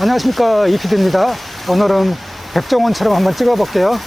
안녕하십니까 이피디입니다. 오늘은 백종원처럼 한번 찍어 볼게요.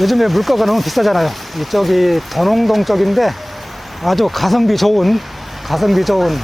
요즘에 물가가 너무 비싸잖아요. 이쪽이 도농동 쪽인데 아주 가성비 좋은 가성비 좋은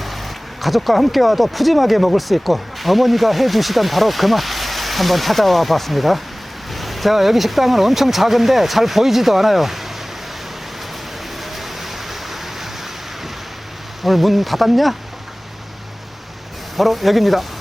가족과 함께 와도 푸짐하게 먹을 수 있고 어머니가 해주시던 바로 그맛 한번 찾아와 봤습니다. 자 여기 식당은 엄청 작은데 잘 보이지도 않아요. 오늘 문 닫았냐? 바로 여기입니다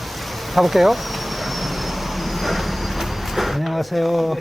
가볼게요. 안녕하세요.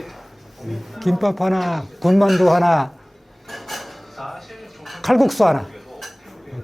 김밥 하나, 군만두 하나, 칼국수 하나.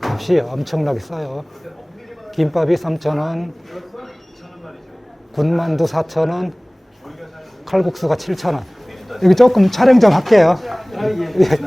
값이 엄청나게 싸요. 김밥이 3,000원, 군만두 4,000원, 칼국수가 7,000원. 여기 조금 촬영 좀 할게요. 예.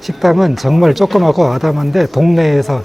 식당은 정말 조그맣고 아담한데 동네에서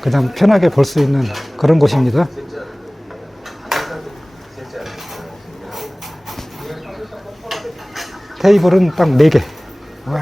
그냥 편하게 볼 수 있는 그런 곳입니다. 테이블은 딱 4개. 와.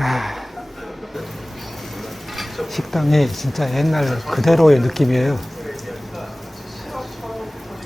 식당이 진짜 옛날 그대로의 느낌이에요.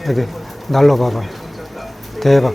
여기 난로 봐봐. 대박.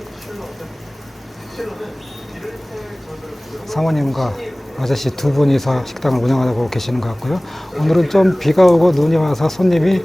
사모님과 아저씨 두 분이서 식당을 운영하고 계시는 것 같고요. 오늘은 좀 비가 오고 눈이 와서 손님이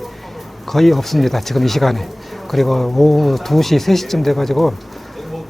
거의 없습니다. 지금 이 시간에. 그리고 오후 2시, 3시쯤 돼가지고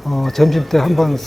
어, 점심 때 한번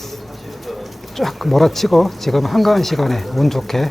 쫙 몰아치고 지금 한가한 시간에 운 좋게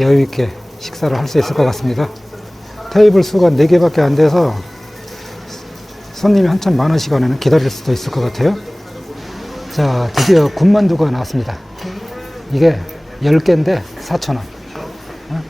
여유 있게 식사를 할 수 있을 것 같습니다. 테이블 수가 4개밖에 안 돼서 손님이 한참 많은 시간에는 기다릴 수도 있을 것 같아요. 자, 드디어 군만두가 나왔습니다. 이게 10개인데 4,000원. 어?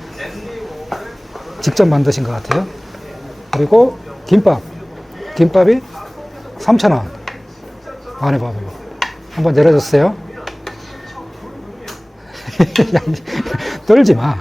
직접 만드신 것 같아요. 그리고 김밥. 김밥이 3,000원. 안에 봐봐. 한번 내려줬어요. 야, 떨지 마.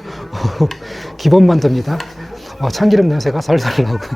기본 만두입니다. 어, 참기름 냄새가 살살 나고.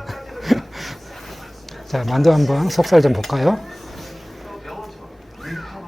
자, 만두 한번 속살 좀 볼까요?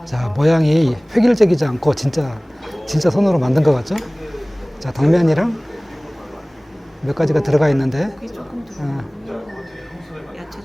자, 모양이 획일적이지 않고 진짜, 진짜 손으로 만든 것 같죠? 자, 당면이랑 몇 가지가 들어가 있는데, 어,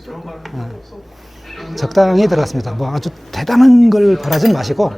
조금 적당히 들어갔습니다. 뭐 아주 대단한 걸 바라진 마시고,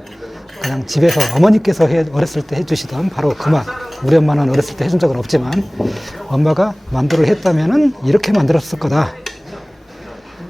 그냥 집에서 어머니께서 해- 어렸을 때 해주시던 바로 그 맛. 우리 엄마는 어렸을 때 해준 적은 없지만, 엄마가 만두를 했다면은 이렇게 만들었을 거다.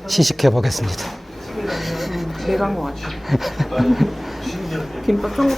시식해 보겠습니다. 배간 것 같아 김밥 올라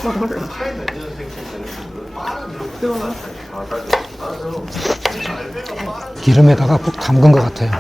뜨거워 기름에다가 푹 담근 것 같아요.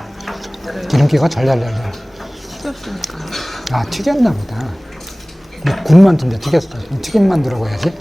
기름기가 잘잘잘잘. 튀겼으니까 아, 튀겼나 보다. 뭐 군만두인데 튀겼어. 튀김만두라고 해야지.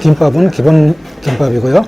김밥은 기본 김밥이고요.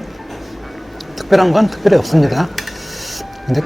특별한 건 특별히 없습니다. 근데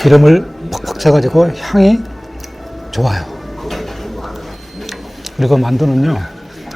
기름을 팍팍 쳐가지고 향이 좋아요. 그리고 만두는요,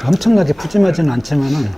엄청나게 푸짐하지는 않지만은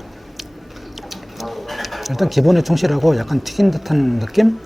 일단 기본에 충실하고 약간 튀긴 듯한 느낌?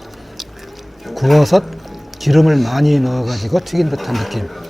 구워서 기름을 많이 넣어가지고 튀긴 듯한 느낌.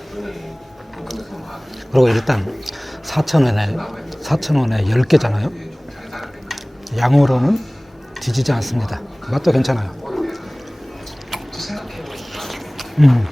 그리고 일단 4,000원에, 4,000원에 10개잖아요. 양으로는 뒤지지 않습니다. 맛도 괜찮아요. 음,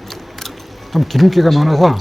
좀 기름기가 많아서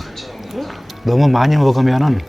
너무 많이 먹으면은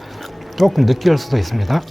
조금 느끼할 수도 있습니다.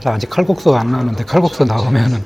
자, 아직 칼국수가 안 나오는데 칼국수 나오면은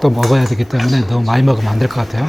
또 먹어야 되기 때문에 너무 많이 먹으면 안 될 것 같아요.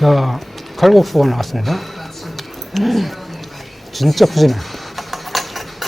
자, 칼국수가 나왔습니다. 진짜 푸짐해.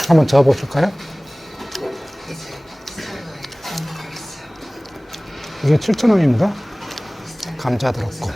한번 저어보실까요? 이게 7,000원입니다. 감자 들었고,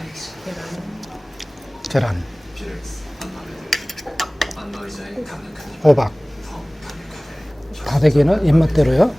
계란, 호박, 다대기는 입맛대로요.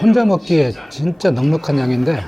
혼자 먹기에 진짜 넉넉한 양인데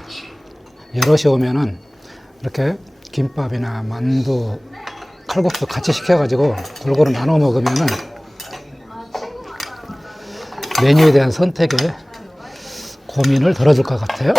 여럿이 오면은 이렇게 김밥이나 만두, 칼국수 같이 시켜가지고 골고루 나눠 먹으면은 메뉴에 대한 선택에 고민을 덜어줄 것 같아요.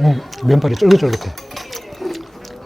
음, 면발이 쫄깃쫄깃해.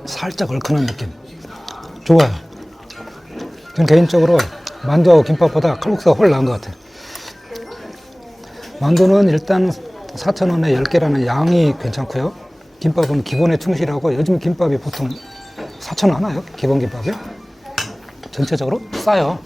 살짝 얼큰한 느낌. 좋아요. 저는 개인적으로 만두하고 김밥보다 칼국수가 훨 나은 것 같아요. 만두는 일단 4,000원에 10개라는 양이 괜찮고요. 김밥은 기본에 충실하고 요즘 김밥이 보통 4,000원 하나요? 기본 김밥이? 전체적으로 싸요.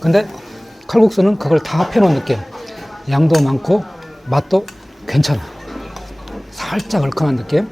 근데 칼국수는 그걸 다 합해놓은 느낌. 양도 많고 맛도 괜찮아. 살짝 얼큰한 느낌.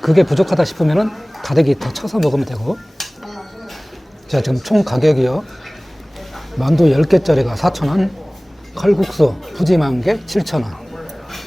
그게 부족하다 싶으면은 다대기 더 쳐서 먹으면 되고. 자, 지금 총 가격이요. 만두 10개짜리가 4,000원, 칼국수 푸짐한 게 7,000원,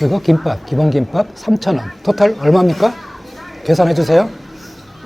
그리고 김밥, 기본 김밥 3,000원. 토탈 얼마입니까? 계산해 주세요.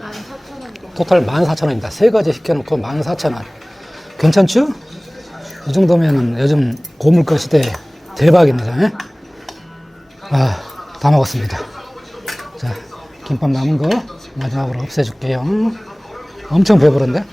14,000원. 토탈 14,000원입니다. 세 가지 시켜놓고 14,000원. 괜찮죠? 이 정도면은 요즘 고물가 시대에 대박입니다. 예? 아, 다 먹었습니다. 자, 김밥 남은 거 마지막으로 없애줄게요. 엄청 배부른데?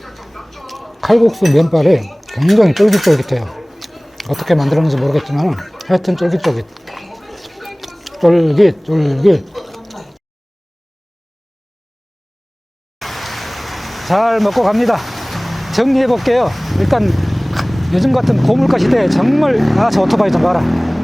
칼국수 면발이 굉장히 쫄깃쫄깃해요. 어떻게 만들었는지 모르겠지만 하여튼 쫄깃쫄깃. 쫄깃, 쫄깃. 잘 먹고 갑니다. 정리해 볼게요. 일단 요즘 같은 고물가 시대에 정말 아 저 오토바이 좀 봐라.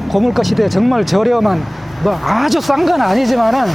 고물가 시대에 정말 저렴한 뭐 아주 싼 건 아니지만은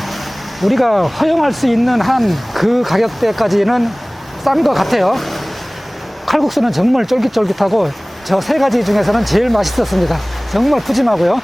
우리가 허용할 수 있는 한 그 가격대까지는 싼 것 같아요. 칼국수는 정말 쫄깃쫄깃하고 저 세 가지 중에서는 제일 맛있었습니다. 정말 푸짐하고요.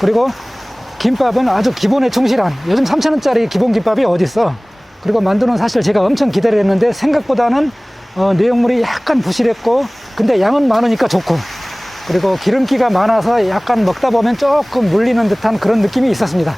그리고 김밥은 아주 기본에 충실한 요즘 3,000원짜리 기본 김밥이 어디 있어? 그리고 만두는 사실 제가 엄청 기대를 했는데 생각보다는 어, 내용물이 약간 부실했고 근데 양은 많으니까 좋고 그리고 기름기가 많아서 약간 먹다 보면 조금 물리는 듯한 그런 느낌이 있었습니다.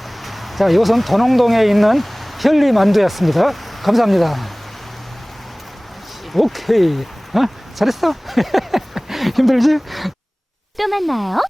자, 이것은 도농동에 있는 현리 만두였습니다. 감사합니다. 오케이. 어? 잘했어? 힘들지? 또 만나요.